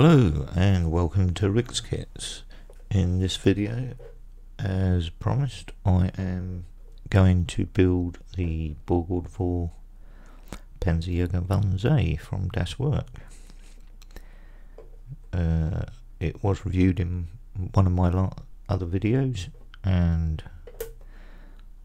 Hello and welcome to Rick's Kits. In this video, as promised, I am going to build the Borgward 4 Panzerjäger Wanze from Das Werk. Uh, it was reviewed in one of my other videos and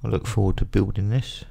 I look forward to building this.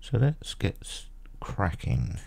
So let's get cracking.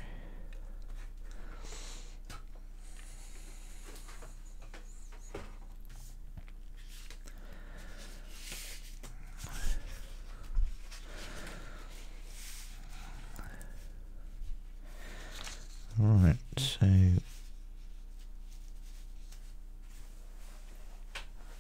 Right, so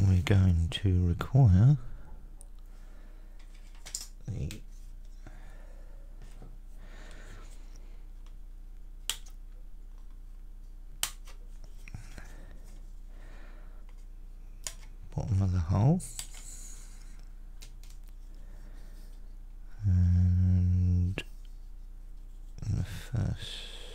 we're going to require the bottom of the hole and the first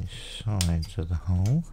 the sides of the hole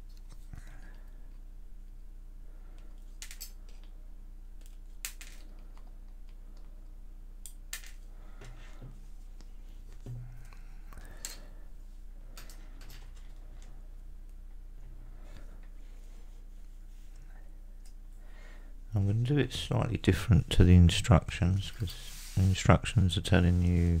I'm going to do it slightly different to the instructions because the instructions are telling you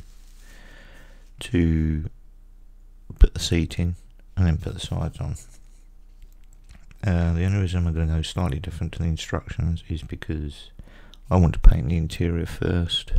to put the seat in and then put the sides on. Uh, the only reason I'm going to go slightly different to the instructions is because I want to paint the interior first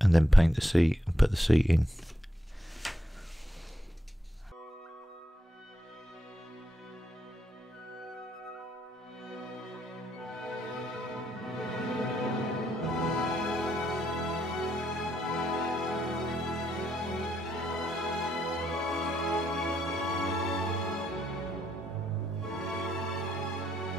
and then paint the seat and put the seat in.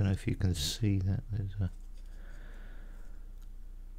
Don't know if you can see that there's a,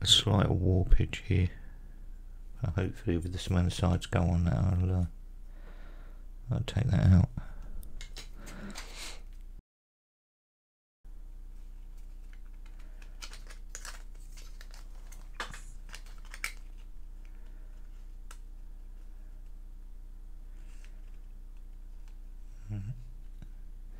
a slight warpage here. But hopefully with the amount of sides go on I'll, uh, I'll take that out.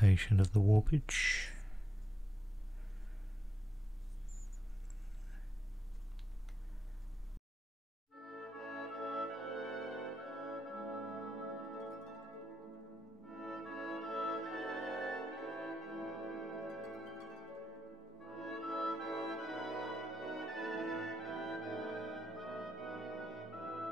Indication of the warpage.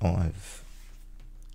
I've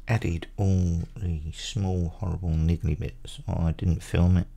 added all the small horrible niggly bits. I didn't film it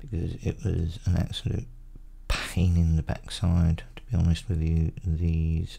because it was an absolute pain in the backside to be honest with you. These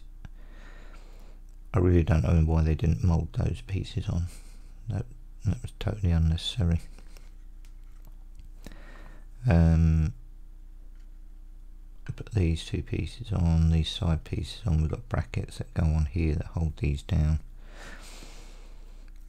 I really don't know why they didn't mould those pieces on. That, that was totally unnecessary. Um, put these two pieces on, these side pieces on, we've got brackets that go on here that hold these down.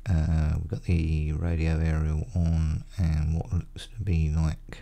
Uh, we've got the radio aerial on and what looks to be like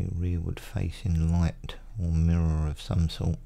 a rearward facing light or mirror of some sort.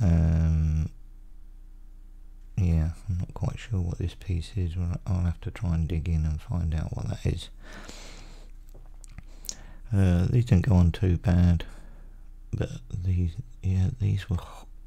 Um, yeah, I'm not quite sure what this piece is. I'll have to try and dig in and find out what that is. Uh, these didn't go on too bad, but these, yeah, these were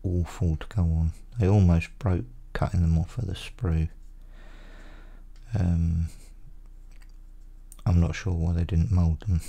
awful to go on. They almost broke cutting them off with a sprue. Um, I'm not sure why they didn't mould them,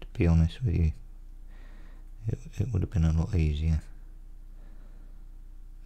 to be honest with you. It, it would have been a lot easier.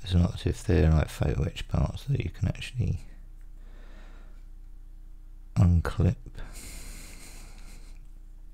It's not as if they're like photo etch parts that you can actually unclip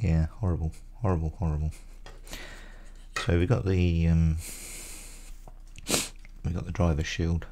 yeah, horrible, horrible, horrible. So we got the um, we got the driver shield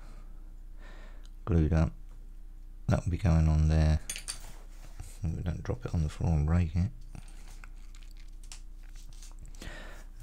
glued up. That will be going on there. We don't drop it on the floor and break it.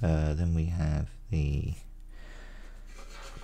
Uh, then we have the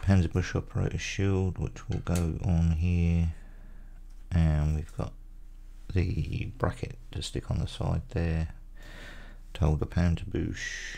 Panzerbush operator shield, which will go on here, and we've got the bracket to stick on the side there told the Panzerbush.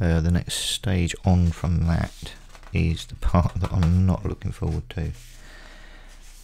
Uh, the next stage on from that is the part that I'm not looking forward to.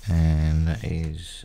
And that is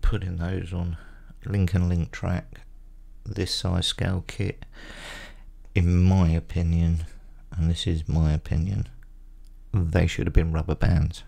putting those on link and length track. This size scale kit in my opinion and this is my opinion they should have been rubber bands.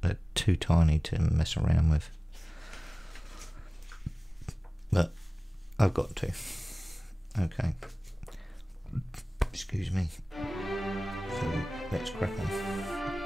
They're too tiny to mess around with but I've got to. Okay. Excuse me. So let's crack on.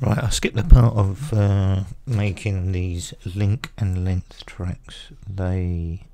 Right, I skipped the part of uh, making these link and length tracks. They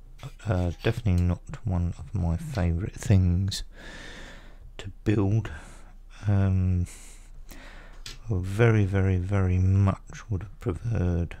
are definitely not one of my favourite things to build. Um, I very, very, very much would have preferred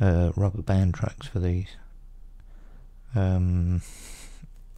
uh, rubber band tracks for these. Um,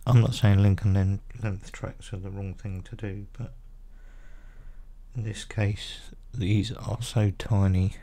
I'm not saying link and length tracks are the wrong thing to do, but in this case these are so tiny,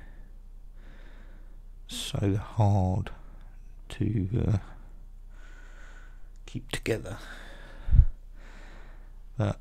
so hard to uh, keep together that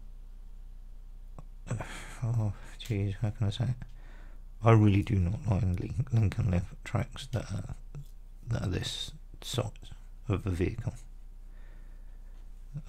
oh jeez how can I say it? I really do not like and left tracks that are, that are this size of a vehicle.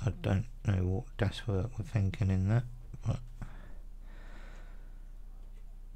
I don't know what Das Werk were thinking in that but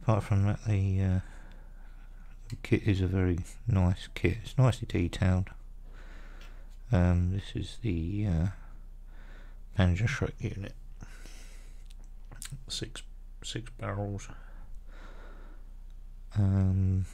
apart from that the, uh, the kit is a very nice kit. It's nicely detailed. Um, this is the uh, Panzerschreck unit. Six six barrels. Um,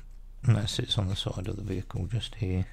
and that sits on the side of the vehicle just here.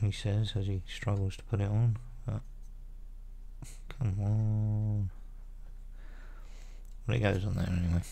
He says as he struggles to put it on but come on well, it goes on there anyway.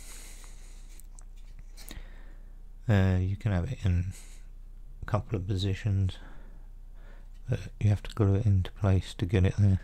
Uh, you can have it in a couple of positions, but you have to glue it into place to get it there.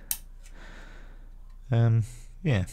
Um, yeah.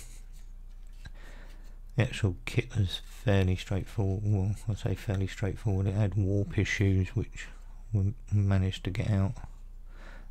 The actual kit was fairly straightforward. Well, I say fairly straightforward. It had warp issues which we managed to get out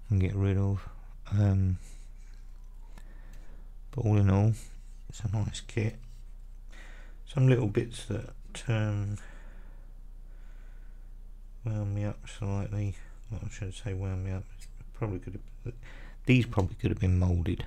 and get rid of. Um, but all in all, it's a nice kit. Some little bits that um, wound me up slightly. Well, I should say wound me up. Probably could have. These probably could have been moulded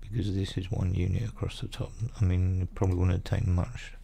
because this is one unit across the top. I mean, it probably wouldn't have taken much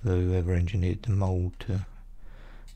for whoever engineered the mould to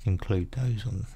include those on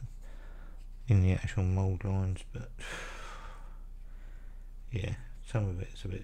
in the actual mould lines, but yeah, some of it's a bit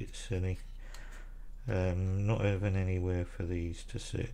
bit silly. Um, not having anywhere for these to sit.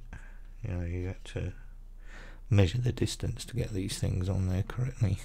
You know, you had to measure the distance to get these things on there correctly.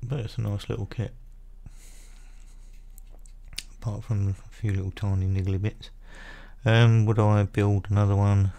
But it's a nice little kit. Apart from a few little tiny niggly bits. Um, would I build another one?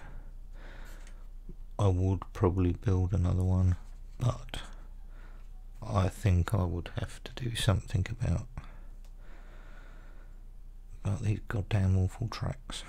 I would probably build another one, but I think I would have to do something about about these goddamn awful tracks.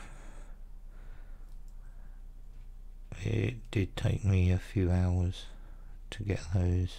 It did take me a few hours to get those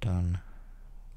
done.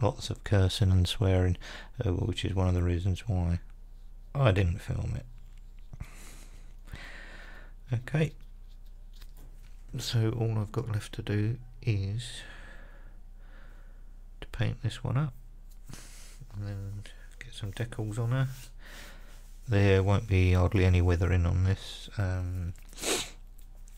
Lots of cursing and swearing, uh, which is one of the reasons why I didn't film it. Okay, so all I've got left to do is to paint this one up and get some decals on her. There won't be hardly any weathering on this. Um,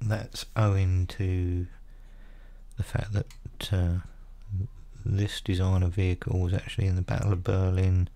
that's owing to the fact that uh, this designer vehicle was actually in the Battle of Berlin.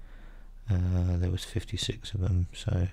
Uh, there was 56 of them, so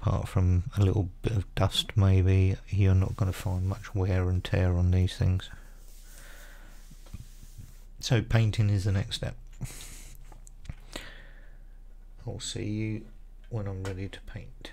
apart from a little bit of dust maybe, you're not going to find much wear and tear on these things. So painting is the next step. I'll see you when I'm ready to paint.